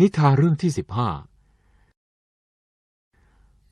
นิทานเรื่องที่สิบห้า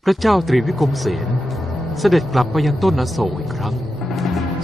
พระเจ้าตรีวิกรมเสนเสด็จกลับไปยังต้นอโศกอีกครั้ง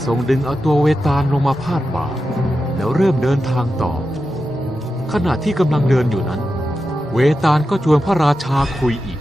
ทรงดึงเอาตัวเวตาลลงมาพาดบ่าแล้วเริ่มเดินทางต่อ ขณะที่กำลังเดินอยู่นั้น เวตาลก็ชวนพระราชาคุยอีก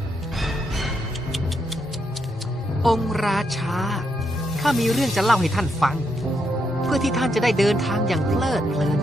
องค์ราชา ข้ามีเรื่องจะเล่าให้ท่านฟัง เพื่อที่ท่านจะได้เดินทางอย่างเพลิดเพลิน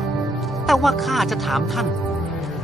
แต่ว่าข้าจะถามท่าน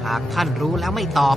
หากท่านรู้แล้วไม่ตอบ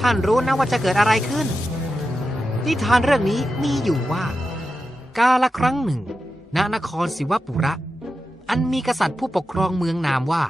ท่านรู้นะว่าจะเกิดอะไรขึ้น นิทานเรื่องนี้มีอยู่ว่า กาละครั้งหนึ่ง ณนครศิวปุระ อันมีกษัตริย์ผู้ปกครองเมืองนามว่า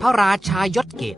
พระราชายศเกต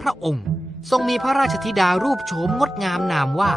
พระองค์ทรงมีพระราชธิดารูปโฉมงดงามนามว่า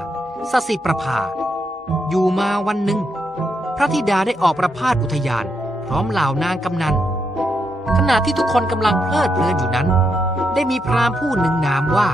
สสิประภา อยู่มาวันหนึ่ง พระธิดาได้ออกประพาสอุทยาน พร้อมเหล่านางกำนันขณะที่ทุกคนกำลังเพลิดเพลินอยู่นั้น ได้มีพราหมณ์ผู้หนึ่งนามว่า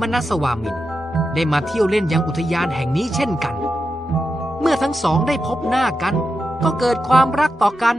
มนัสวามิน ได้มาเที่ยวเล่นยังอุทยานแห่งนี้เช่นกัน เมื่อทั้งสองได้พบหน้ากัน ก็เกิดความรักต่อกัน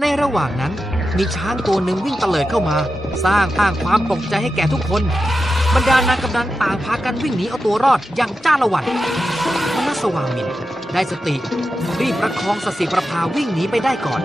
ในระหว่างนั้นมีช้างตัวหนึ่งวิ่งเตลิดเข้ามา สร้างตั้งความตกใจให้แก่ทุกคน บรรดานางกำนันต่างพากันวิ่งหนีเอาตัวรอดอย่างจ้าละวันมนัสวามิน ได้สติรีบประคองสสิประภาวิ่งหนีไปได้ก่อน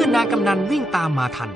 มื่อนางกำนันวิ่งตามมาทัน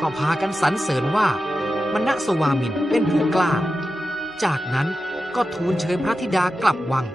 ก็พากันสรรเสริญว่ามณสวามินเป็นผู้กล้า จากนั้นก็ทูลเชิญพระธิดากลับวัง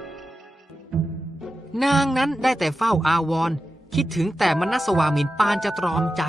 นางนั้นได้แต่เฝ้าอาวร คิดถึงแต่มณสวามินปานจะตรอมใจ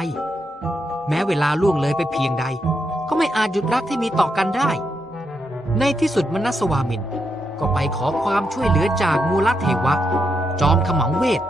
แม้เวลาล่วงเลยไปเพียงใด ก็ไม่อาจหยุดรักที่มีต่อกันได้ ในที่สุดมณสวามินก็ไปขอความช่วยเหลือจากมูลเทวะ จอมขมังเวท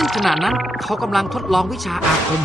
ซึ่งขณะนั้นเขากำลังทดลองวิชาอาคม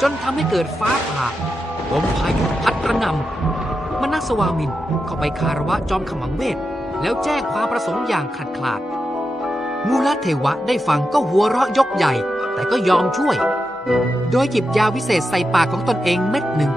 จนทำให้เกิดฟ้าผ่าลมพายุพัดกระหน่ำมนัสวามินเข้าไปคารวะจอมขมังเวท แล้วแจ้งความประสงค์อย่างขัดขลาด มูลเทวะได้ฟังก็หัวเราะยกใหญ่ แต่ก็ยอมช่วย โดยหยิบยาวิเศษใส่ปากของตนเองเม็ดหนึ่ง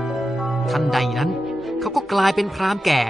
ทันใดนั้น เขาก็กลายเป็นพรามแก่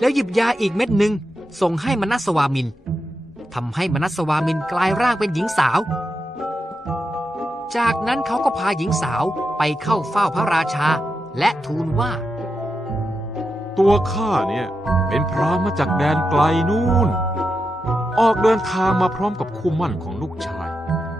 แล้วหยิบยาอีกเม็ดหนึ่งส่งให้มนัสวามินทำให้มนัสวามินกลายร่างเป็นหญิงสาว จากนั้นเขาก็พาหญิงสาวไปเข้าเฝ้าพระราชา และทูลว่า ตัวข้าเนี่ยเป็นพระมาจากแดนไกลนู่น ออกเดินทางมาพร้อมกับคู่มั่นของลูกชาย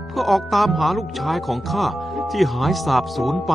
เพื่อออกตามหาลูกชายของข้าที่หายสาบสูญไป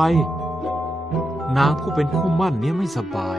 นางผู้เป็นคู่มั่นเนี้ยไม่สบาย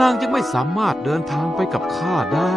นางจึงไม่สามารถเดินทางไปกับข้าได้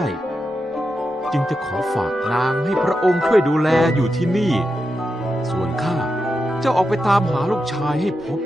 จึงจะขอฝากนางให้พระองค์ช่วยดูแลอยู่ที่นี่ ส่วนข้าจะออกไปตามหาลูกชายให้พบ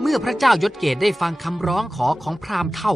เมื่อพระเจ้ายศเกตได้ฟังคำร้องขอของพราหมณ์เท่า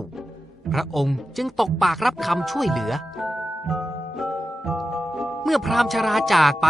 พระองค์จึงตกปากรับคำช่วยเหลือ เมื่อพราหมณ์ชราจากไป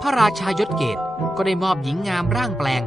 พระราชายศเกตก็ได้มอบหญิงงามร่างแปลง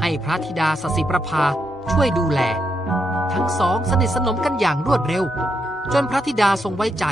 ให้พระธิดาสสิประภาช่วยดูแล ทั้งสองสนิทสนมกันอย่างรวดเร็ว จนพระธิดาทรงไว้ใจ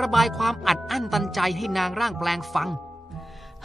ระบายความอัดอั้นตันใจให้นางร่างแปลงฟัง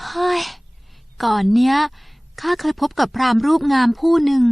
เฮ้ย ก่อนเนี้ยข้าเคยพบกับพรามรูปงามผู้หนึ่ง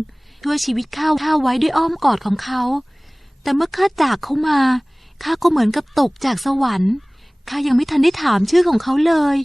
ช่วยชีวิตข้าข้าไว้ด้วยอ้อมกอดของเขา แต่เมื่อข้าจากเขามาข้าก็เหมือนกับตกจากสวรรค์ข้ายังไม่ทันได้ถามชื่อของเขาเลย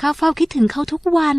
ข้าเฝ้าคิดถึงเขาทุกวัน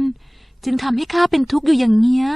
จึงทำให้ข้าเป็นทุกข์อยู่อย่างเงี้ย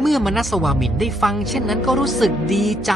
เมื่อมนัสวามินได้ฟัง เช่นนั้นก็รู้สึกดีใจ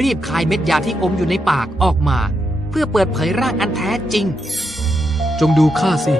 รีบคายเม็ดยาที่อมอยู่ในปากออกมา เพื่อเปิดเผยร่างอันแท้จริง จงดูข้าสิ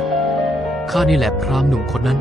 ข้านี่แหละพรามหนุ่มคนนั้น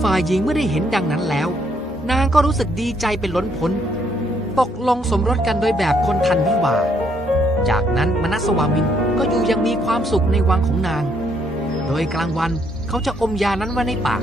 ฝ่ายหญิงเมื่อได้เห็นดังนั้นแล้ว นางก็รู้สึกดีใจเป็นล้นพ้น ตกลงสมรสกันโดยแบบคนทันวิวาห์จากนั้นมนัสวามินก็อยู่อยังมีความสุขในวังของนาง โดยกลางวันเขาจะอมยานั้นไว้ในปาก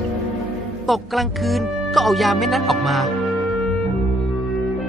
ตกกลางคืนก็เอายาเม็ดนั้นออกมา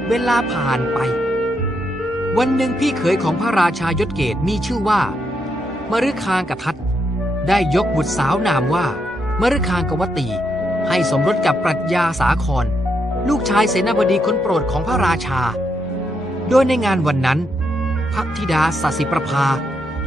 เวลาผ่านไป วันหนึ่งพี่เขยของพระราชายศเกตมีชื่อว่า มฤคางกทัตได้ยกบุตรสาวนามว่า มฤคางกวตี ให้สมรสกับปรัชญาสาคร ลูกชายเสนาบดีคนโปรดของพระราชา โดยในงานวันนั้นพระธิดาสสิประภา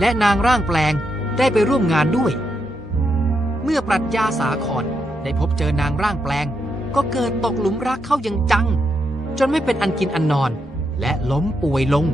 และนางร่างแปลงได้ไปร่วมงานด้วย เมื่อปรัชญาสาครได้พบเจอนางร่างแปลง ก็เกิดตกหลุมรักเข้าอย่างจัง จนไม่เป็นอันกินอันนอน และล้มป่วยลง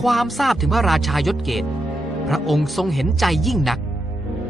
ความทราบถึงพระราชายศเกต พระองค์ทรงเห็นใจยิ่งนัก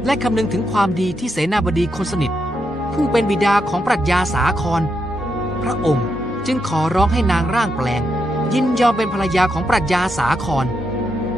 และคำนึงถึงความดีที่เสนาบดีคนสนิท ผู้เป็นบิดาของปรัชญาสาคร พระองค์จึงขอร้องให้นางร่างแปลง ยินยอมเป็นภรรยาของปรัชญาสาคร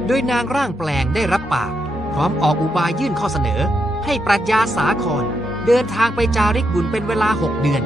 โดยนางร่างแปลงได้รับปาก พร้อมออกอุบายยื่นข้อเสนอ ให้ปรัชญาสาคร เดินทางไปจาริกบุญเป็นเวลาหกเดือน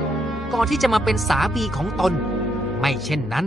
ก่อนที่จะมาเป็นสามีของตน ไม่เช่นนั้น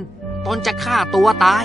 ตนจะฆ่าตัวตาย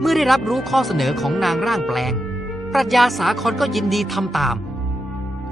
เมื่อได้รับรู้ข้อเสนอของนางร่างแปลง ปรัชญาสาครก็ยินดีทำตาม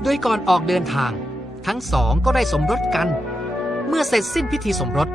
โดยก่อนออกเดินทาง ทั้งสองก็ได้สมรสกัน เมื่อเสร็จสิ้นพิธีสมรส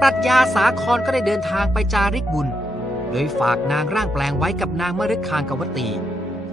ปรัชญาสาครก็ได้เดินทางไปจาริกบุญ โดยฝากนางร่างแปลงไว้กับนางมฤคางกวตี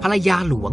ภรรยาหลวง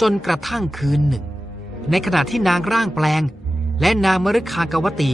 จนกระทั่งคืนหนึ่ง ในขณะที่นางร่างแปลง และนางมฤคางกวตี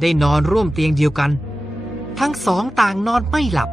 ได้นอนร่วมเตียงเดียวกัน ทั้งสองต่างนอนไม่หลับ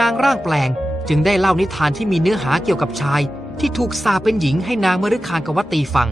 นางร่างแปลงจึงได้เล่านิทานที่มีเนื้อหาเกี่ยวกับชาย ที่ถูกสาเป็นหญิงให้นางมฤคางกวตีฟัง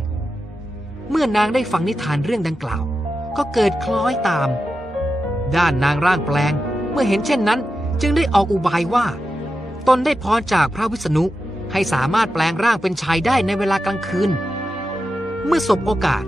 เมื่อนางได้ฟังนิทานเรื่องดังกล่าว ก็เกิดคล้อยตาม ด้านนางร่างแปลงเมื่อเห็นเช่นนั้น จึงได้ออกอุบายว่า ตนได้พรจากพระวิษณุให้สามารถแปลงร่างเป็นชายได้ในเวลากลางคืน เมื่อสบโอกาส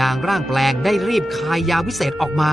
นางร่างแปลงได้รีบคายยาวิเศษออกมา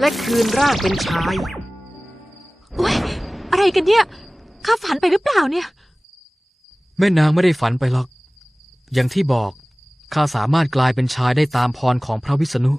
และคืนร่างเป็นชาย โอ๊ยอะไรกันเนี่ย ข้าฝันไปหรือเปล่าเนี่ย แม่นางไม่ได้ฝันไปหรอก อย่างที่บอกข้าสามารถกลายเป็นชายได้ตามพรของพระวิษณุ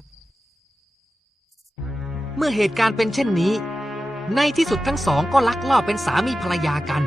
เมื่อเหตุการณ์เป็นเช่นนี้ ในที่สุดทั้งสองก็ลักลอบเป็นสามีภรรยากัน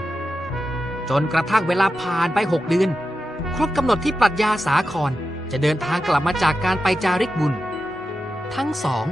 จนกระทั่งเวลาผ่านไปหกเดือน ครบกำหนดที่ปรัชญาสาคร จะเดินทางกลับมาจากการไปจาริกบุญ ทั้งสอง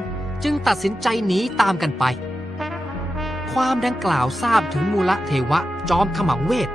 จึงตัดสินใจหนีตามกันไป ความดังกล่าวทราบถึงมูลเทวะจอมขมังเวท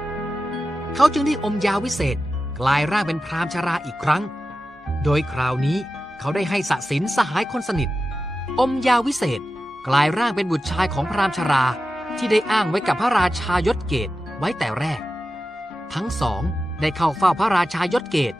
เขาจึงได้อมยาวิเศษกลายร่างเป็นพรามชราอีกครั้ง โดยคราวนี้เขาได้ให้สสินสหายคนสนิท อมยาวิเศษกลายร่างเป็นบุตรชายของพรามณ์ชราที่ได้อ้างไว้กับพระราชายศเกตไว้แต่แรก ทั้งสองได้เข้าเฝ้าพระราชายศเกต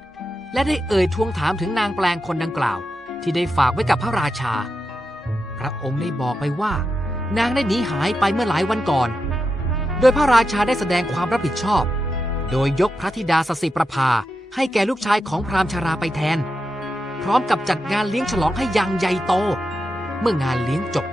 และได้เอ่ยทวงถามถึงนางแปลงคนดังกล่าว ที่ได้ฝากไว้กับพระราชา พระองค์ได้บอกไปว่า นางได้หนีหายไปเมื่อหลายวันก่อน โดยพระราชาได้แสดงความรับผิดชอบ โดยยกพระธิดาสสิประภาให้แก่ลูกชายของพราหมณ์ชราไปแทน พร้อมกับจัดงานเลี้ยงฉลองให้อยังใหญ่โต เมื่องานเลี้ยงจบ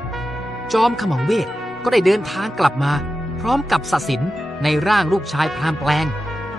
จอมขมังเวทก็ได้เดินทางกลับมา พร้อมกับสสินในร่างลูกชายพรามแปลง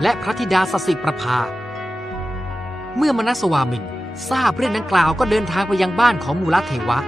และพระธิดาสสิประภา เมื่อมนัสวามินทราบเรื่องดังกล่าวก็เดินทางไปยังบ้านของมูลเทวะ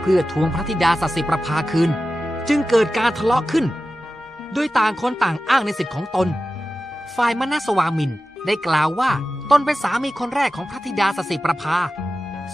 เพื่อทวงพระธิดาสสิประภาคืน จึงเกิดการทะเลาะขึ้น โดยต่างคนต่างอ้างในสิทธิ์ของตน ฝ่ายมนัสวามินได้กล่าวว่าตนเป็นสามีคนแรกของพระธิดาสสิประภา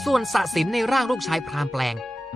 ส่วนสสินในร่างลูกชายพรามแปลง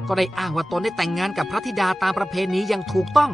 ก็ได้อ้างว่าตนได้แต่งงานกับพระธิดาตามประเพณีอย่างถูกต้อง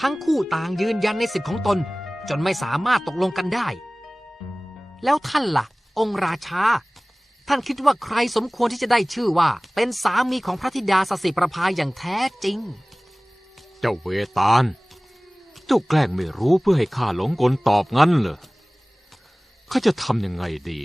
ทั้งคู่ต่างยืนยันในสิทธิ์ของตน จนไม่สามารถตกลงกันได้ แล้วท่านล่ะ องค์ราชา ท่านคิดว่าใครสมควรที่จะได้ชื่อว่า เป็นสามีของพระธิดาสสิประภาอย่างแท้จริง เจ้าเวตาล เจ้าแกล้งไม่รู้เพื่อให้ข้าหลงกลตอบงั้นเหรอ ข้าจะทำยังไงดี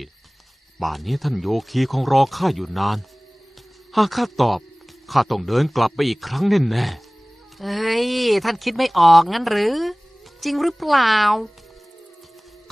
ป่านนี้ท่านโยคีคงรอข้าอยู่นาน หากข้าตอบข้าต้องเดินกลับไปอีกครั้งแน่แน่เอ้ย ท่านคิดไม่ออกงั้นหรือ จริงหรือเปล่าๆ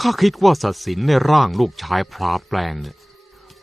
ข้าคิดว่าสัตสินในร่างลูกชายพราแปลงเนี่ย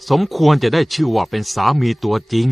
สมควรจะได้ชื่อว่าเป็นสามีตัวจริง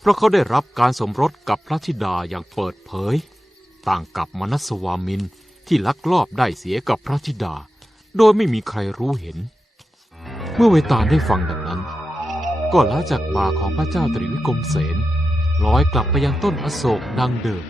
เพราะเขาได้รับการสมรสกับพระธิดาอย่างเปิดเผย ต่างกับมนัสวามินที่ลักลอบได้เสียกับพระธิดา โดยไม่มีใครรู้เห็น เมื่อเวตาลได้ฟังดังนั้น ก็ละจากป่าของพระเจ้าตรีวิกรมเสนลอยกลับไปยังต้นอโศกดังเดิม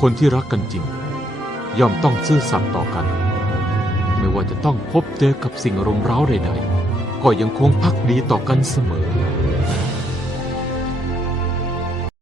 คนที่รักกันจริง ย่อมต้องซื่อสัตย์ต่อกัน ไม่ว่าจะต้องพบเจอกับสิ่งรุมเร้าใดๆ ก็ยังคงพักดีต่อกันเสมอ